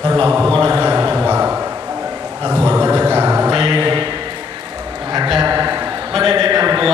ท่านรองผู้ว่าราชการจังหวัดส่วนราชการไปอาจจะไม่ได้แนะนำตัว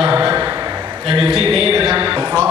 แต่อยู่ที่นี้นะครับเพราะ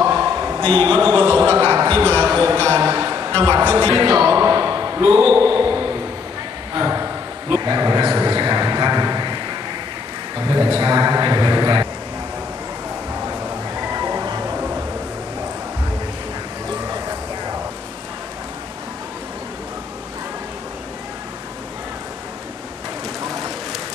สี่วัตถุประสงค์หลักๆที่มาโครงการจังหวัดเครื่องที่สองรู้และหัวหน้าส่วนราชการทุกท่านอำเภอด่านช้างอำเภอทุกแรง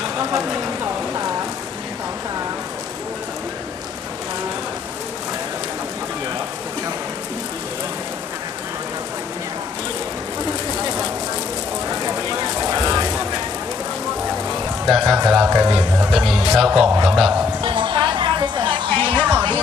แล้วก็พักหนึ่ง สองสามหนึ่งสองสามด้านข้างสาราการเรียนนะครับจะมีข้าวกล่องสำหรับ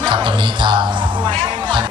ทำตรงนี้ทางท่าน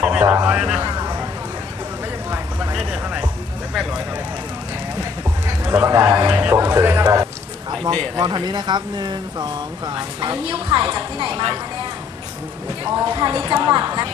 ของทางสำนักงานกรมเสริมการมองมองทางนี้นะครับหนึ่งสองสามคอันรับนี้หิ้วไข่จากที่ไหนมาคะเนี่ยอ๋อพาณิชย์จังหวัดนะ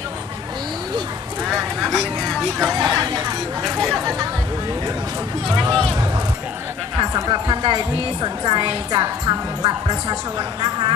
ค่ะสำหรับท่านใดที่สนใจจะทำบัตรประชาชนนะคะ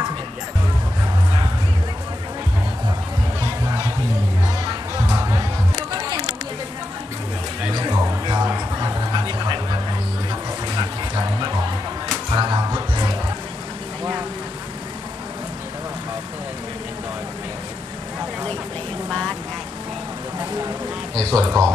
ในส่วนของ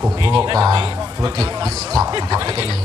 กลุ่มผู้ประกอบการธุรกิจบิสคับนะครับก็จะมี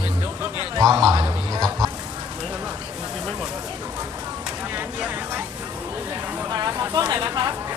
ผ้าไหมนะครับผ้าก็ไหนนะครับหนึ่ง